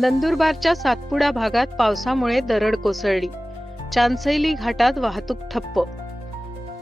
नंदुरबारच्या सातपुडा भागात पावसामुळे दरड कोसळली. चांचैली घाटात वाहतूक ठप्प.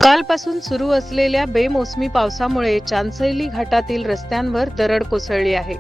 कालपासून सुरू असलेल्या बेमोसमी पावसामुळे चांचैली घाटातील रस्त्यांवर दरड कोसळली आहे.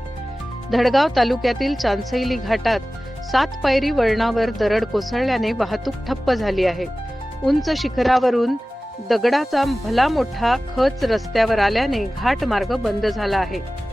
धडगाव तालुक्यातील चांचैली घाटात सात पायरी वळणावर दरड कोसळल्याने वाहतूक ठप्प झाली आहे. उंच शिखरावरून दगडाचा भला मोठा खच रस्त्यावर आल्याने घाट मार्ग बंद झाला आहे.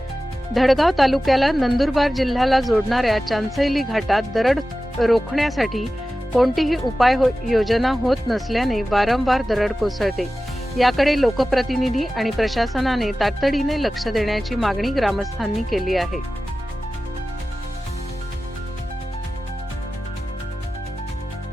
धडगाव तालुक्याला नंदुरबार जिल्ह्याला जोडणाऱ्या चांचैली घाटात दरड रोखण्यासाठी कोणतीही उपाय हो- योजना होत नसल्याने वारंवार दरड कोसळते. याकडे लोकप्रतिनिधी आणि प्रशासनाने तातडीने लक्ष देण्याची मागणी ग्रामस्थांनी केली आहे.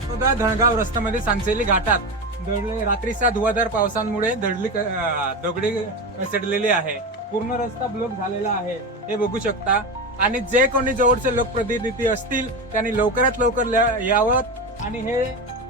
सुद्धा रस्त्यामध्ये सांचेली घाटात दडले रात्रीच्या धुवाधार पावसांमुळे दडली दगडी सडलेली आहे. पूर्ण रस्ता ब्लॉक झालेला आहे. हे बघू शकता. आणि जे कोणी जवळचे लोकप्रतिनिधी असतील त्यांनी लवकरात लवकर यावं. आणि हे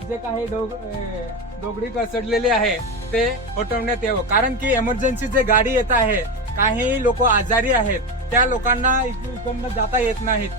जे काही डोग- अं, दगडी आहे ते हटवण्यात यावं. कारण की एमर्जन्सी जे गाडी येत आहे काही लोक आजारी आहेत. त्या लोकांना इक- इकडनं जाता येत नाहीत.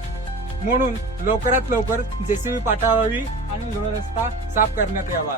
म्हणून लवकरात लवकर जेसीबी पाठवावी आणि रस्ता साफ करण्यात यावा.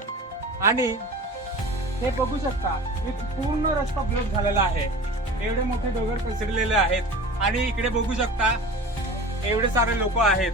आणि हे बघू शकता पूर्ण रस्ता ब्लॉक झालेला आहे. एवढे मोठे डोंगर पसरलेले आहेत. आणि इकडे बघू शकता एवढे सारे लोक आहेत.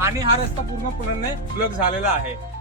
आणि हा रस्ता पूर्णपणे ब्लॉक झालेला आहे.